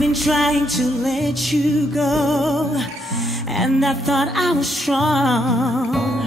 been trying to let you go, and I thought I was strong.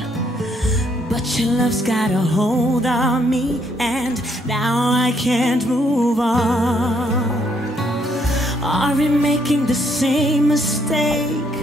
But your love's got a hold on me, and now I can't move on. Are we making the same mistake?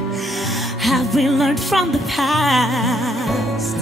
Have we learned from the past?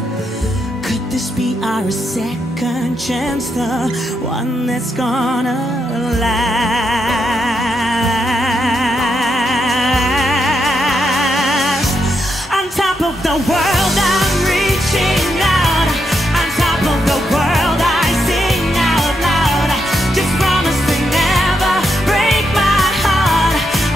Could this be our second chance, the one that's gonna last? Top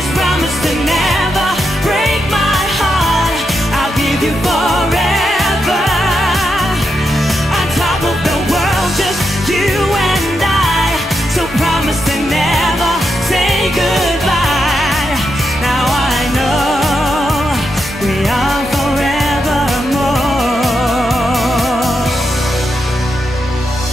Just promise to never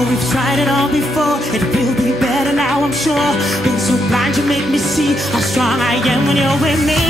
know we've tried it all before. It will be better now, I'm sure. Been so blind, you make me see how strong I am when you're with me.